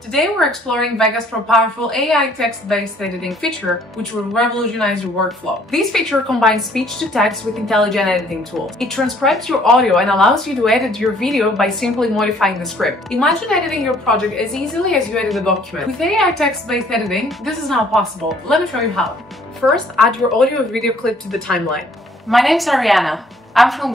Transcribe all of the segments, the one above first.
Today we're exploring Vegas Pro powerful AI text-based editing feature, which will revolutionize your workflow. This feature combines speech to text with intelligent editing tools. It transcribes your audio and allows you to edit your video by simply modifying the script. Imagine editing your project as easily as you edit a document. With AI text-based editing, this is now possible. Let me show you how. First, add your audio or video clip to the timeline. My name is Ariana. I'm from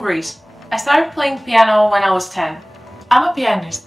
Greece. I started playing piano when I was 10. I'm a pianist.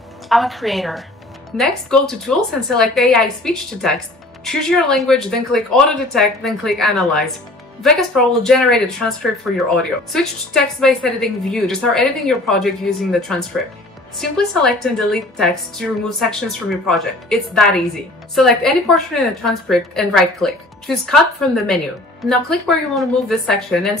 I'm a creator. Next, go to Tools and select AI Speech to Text. Choose your language, then click Auto Detect, then click Analyze. Vegas Pro will generate a transcript for your audio. Switch to text-based editing view to start editing your project using the transcript. Simply select and delete text to remove sections from your project. It's that easy. Select any portion in the transcript and right-click. Choose Cut from the menu. Now click where you want to move this section and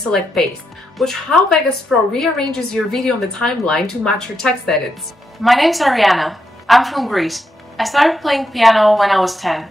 select Paste. which how Vegas Pro rearranges your video on the timeline to match your text edits. My name's Ariana. I'm from Greece. I started playing piano when I was 10.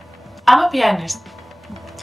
I'm a pianist.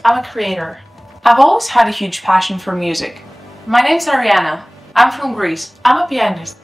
I'm a creator. I've always had a huge passion for music. My name's Ariana. I'm from Greece. I'm a pianist.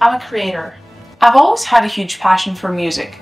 I'm a creator. I've always had a huge passion for music.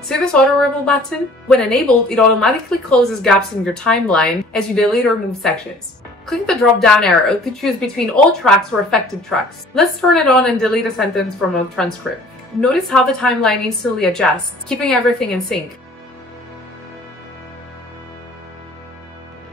See this auto ripple button? When enabled, it automatically closes gaps in your timeline as you delete or move sections. Click the drop down arrow to choose between all tracks or affected tracks. Let's turn it on and delete a sentence from a transcript. Notice how the timeline instantly adjusts, keeping everything in sync.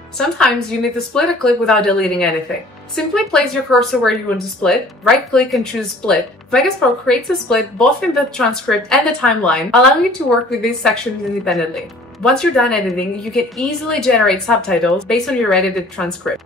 Sometimes you need to split a clip without deleting anything. Simply place your cursor where you want to split, right click and choose split. Vegas Pro creates a split both in the transcript and the timeline, allowing you to work with these sections independently. Once you're done editing, you can easily generate subtitles based on your edited transcript.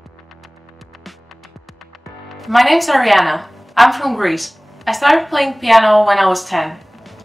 My name's Ariana. I'm from Greece. I started playing piano when I was 10.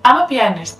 I'm a pianist.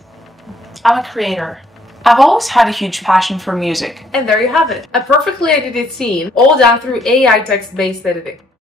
I'm a creator. I've always had a huge passion for music. And there you have it, a perfectly edited scene, all done through AI text-based editing.